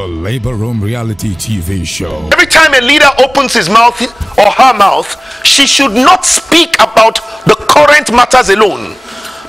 A Labor Room reality TV show. Every time a leader opens his mouth or her mouth, she should not speak about the current matters alone.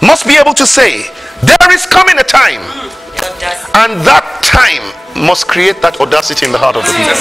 Must be able to say, there is coming a time. And that time must create that audacity in the heart of the people.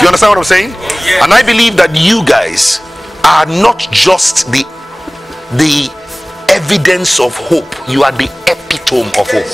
You understand what I'm saying? And I believe that you guys are not just the the evidence of hope, you are the epitome of hope.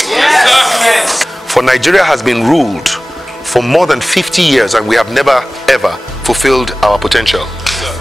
For Nigeria has been ruled for more than 50 years and we have never ever fulfilled our potential.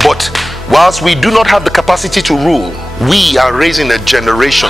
But whilst we do not have the capacity to rule, we are raising a generation.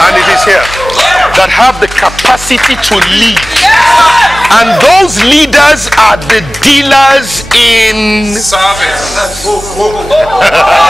And it is here that have the capacity to lead. And those leaders are the dealers in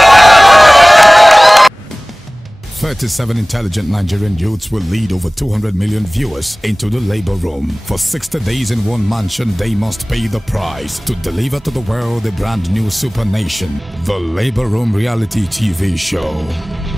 37 intelligent Nigerian youths will lead over 200 million viewers into the labor room. For 60 days in one mansion, they must pay the price to deliver to the world a brand new super nation. The Labor Room Reality TV Show.